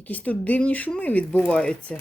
Якісь тут дивні шуми відбуваються.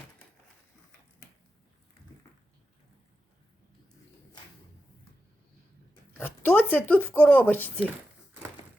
Хто це тут в коробочці?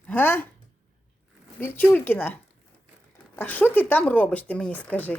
Га? Вільчулькіна? А що ти там робиш, ти мені скажи?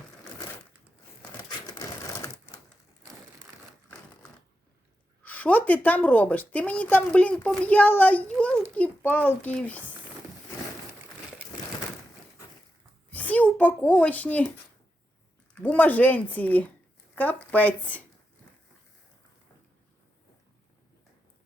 Що ти там робиш? Ти мені там, блін, пом'яла, йолки-палки. вс- Всі упаковочні бумаженці. Капець.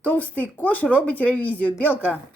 Товстий кош робить ревізію. Білка.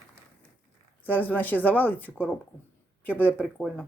Зараз вона ще завалить цю коробку. Ще буде прикольно.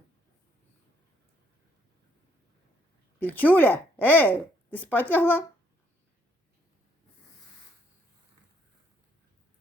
Пільчуля, ей, ти спать лягла?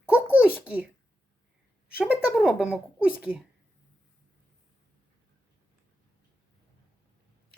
Кукуськи. Що ми там робимо, кукуськи?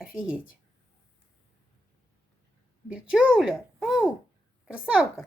Офігеть. Більчуля, оу, красавка.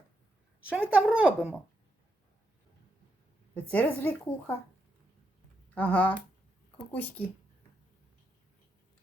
Що ми там робимо? Оце розвлікуха. Ага, кукуськи.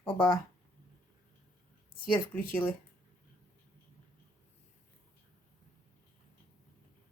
Оба. Світ включили.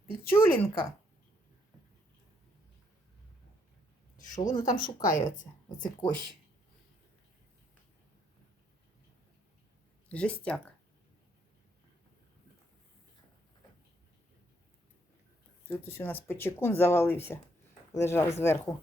Пічулінка. Що воно там шукає оце? Оце кощ. Жестяк. Тут ось у нас почекун завалився, лежав зверху.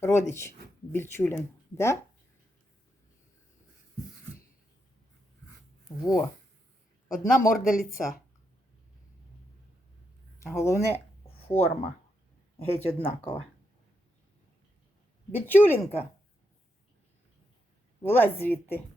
Родич Більчулін, да? Во. Одна морда лица. А головне форма. Геть однакова. Більчулінка. Вилазь звідти.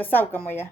Красавка моя.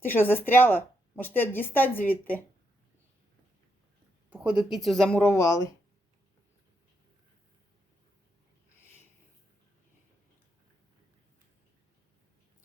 Ти що, застряла? Можете дістати звідти? Походу, кицю замурували.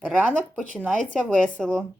Ранок починається весело.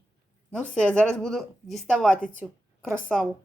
Ну все, зараз буду діставати цю красаву.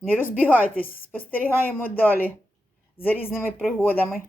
Не розбігайтесь, спостерігаємо далі за різними пригодами.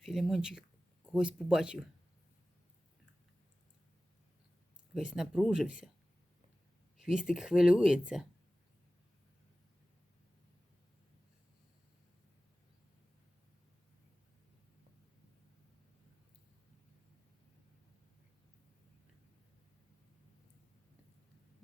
Філімончик когось побачив. Весь напружився. Хвістик хвилюється.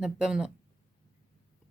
Напевно,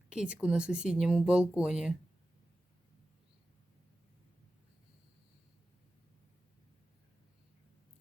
кицьку на сусідньому балконі.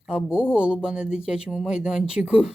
Або голуба на дитячому майданчику.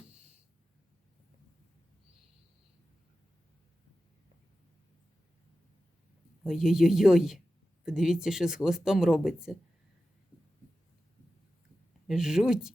Ой-ой-ой, подивіться, що з хвостом робиться. Жуть.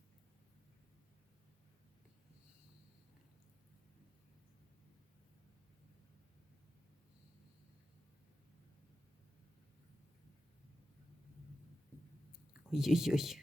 Ой-ой-ой.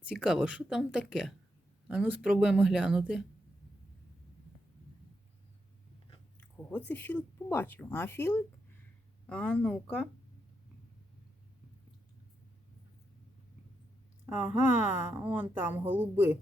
Цікаво, що там таке? А ну спробуємо глянути. Кого це Філик побачив? А Філик? А ну-ка. Ага, вон там голуби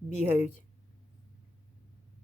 бігають.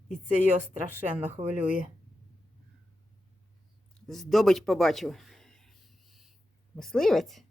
І це його страшенно хвилює. Здобич побачив. Мисливець?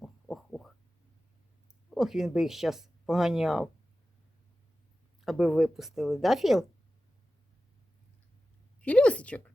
Ох, ох, ох. Ох, він би їх зараз поганяв. Аби випустили, да, Філ? Філюсичок?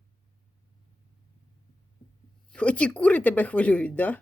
І кури тебе хвилюють, да?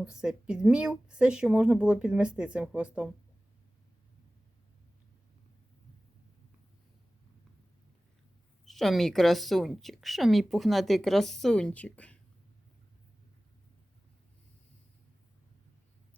ну все, підмів, все, що можна було підмести цим хвостом. Що мій красунчик, що мій пухнатий красунчик.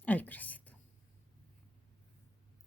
Ай, красота.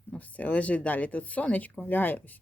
Ну все, лежи далі. Тут сонечко, лягай ось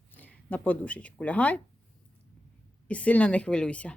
на подушечку лягай і сильно не хвилюйся.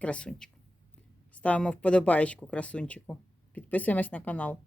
Красунчик. Ставимо вподобаєчку красунчику. Підписуємось на канал.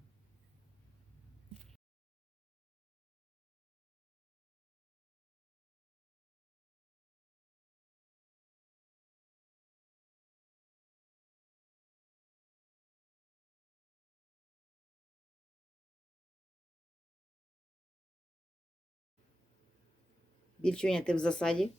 Більчуня, ти в засаді?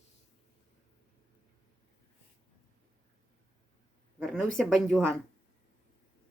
Вернувся бандюган.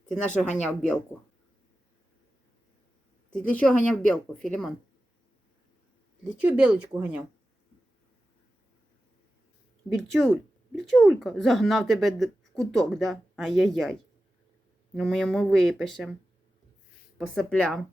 Ти на що ганяв білку? Ти для чого ганяв білку, Філімон? Для чого білочку ганяв? Більчуль, більчулька, загнав тебе в куток, да? Ай-яй-яй. Ну ми йому випишемо. По соплям.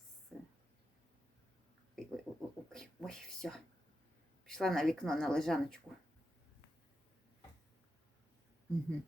Все. Ой, ой, ой, ой, ой, все. Пішла на вікно на лежаночку. Угу.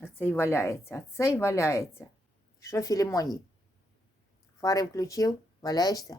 А цей валяється, а цей валяється. Що, Філімоній? Фари включив? Валяєшся?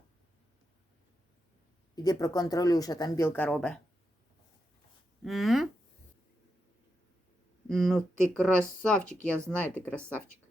Іди проконтролюй, що там білка робить. М? Ну, ти красавчик, я знаю, ти красавчик.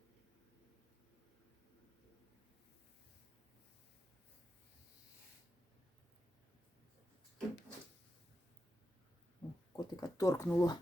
Котика торкнуло.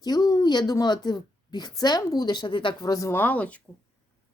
Тю, я думала, ти бігцем будеш, а ти так в розвалочку.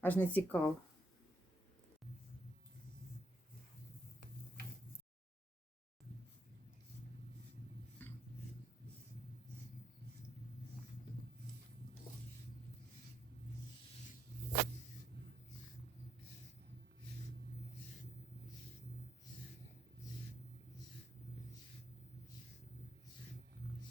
Аж не цікаво.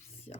Все.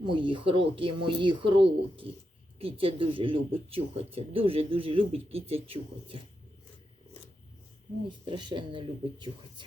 Моїх років, моїх років. Кітя дуже любить чухатися. Дуже-дуже любить кітя чухатися. Ой, страшенно любить чухатися.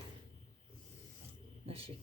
Наша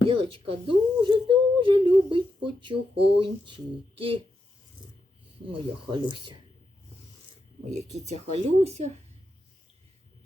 білочка дуже-дуже любить почухончики. Моя халюся. Моя кітя халюся.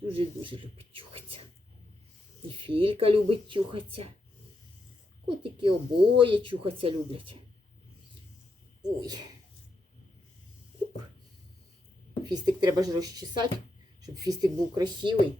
Дуже-дуже любить чухатися. І Філька любить чухатися. Котики обоє чухатися люблять. Ой. Фістик треба ж розчесати, щоб фістик був красивий.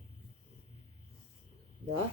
Да?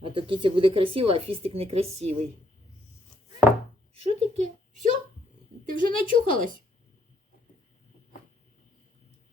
А то кітя буде красива, а фістик некрасивий. Що таке? Все? Ти вже начухалась?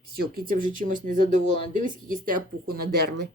Все, киця вже чимось незадоволена. Дивись, скільки з тебе пуху надерли.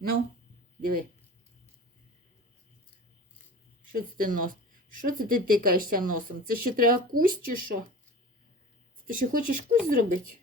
Ну, диви. Що це ти нос? Що це ти тикаєшся носом? Це ще треба кусь чи що? Ти ще хочеш кусь зробити?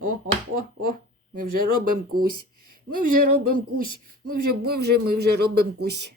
О, о, о, о, ми вже робимо кусь. Ми вже робимо кусь. Ми вже, ми вже, ми вже робимо кусь.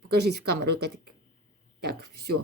Покажіть в камеру, Катик. Так, все.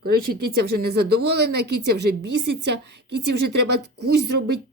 Коротше, киця вже незадоволена, киця вже біситься, киці вже треба кусь зробити.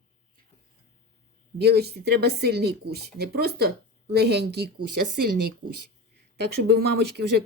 Білочці треба сильний кусь. Не просто легенький кусь, а сильний кусь. Так, щоб в мамочки вже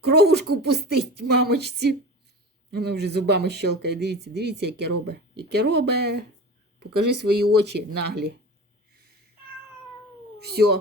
кровушку пустить мамочці. Воно вже зубами щелкає. Дивіться, дивіться, яке робить. Яке робить. Покажи свої очі наглі. Все.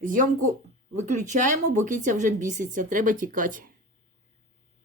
Зйомку виключаємо, бо киця вже біситься. Треба тікати.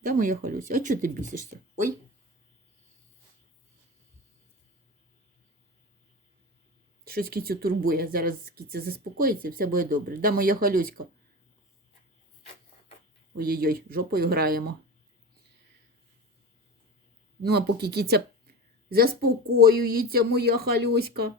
Де моя халюся? А чого ти бісишся? Ой. Щось кицю турбує. Зараз киця заспокоїться все буде добре. Да, моя халюська. Ой-ой-ой, жопою граємо. Ну, а поки киця заспокоюється, моя халюська.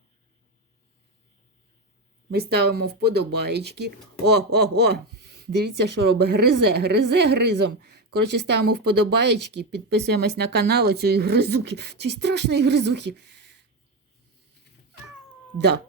Ми ставимо вподобаєчки. О, о, о! Дивіться, що робить. Гризе, гризе гризом. Коротше, ставимо вподобаєчки, підписуємось на канал цієї гризухи, цієї страшної гризухи. Да.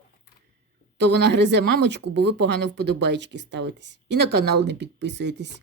То вона гризе мамочку, бо ви погано вподобаєчки ставитесь. І на канал не підписуєтесь.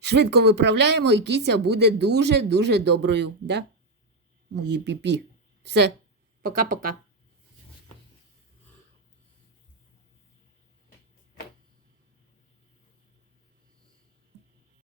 Швидко виправляємо, і кіця буде дуже-дуже доброю. Да? Мої піпі. Все. Пока-пока.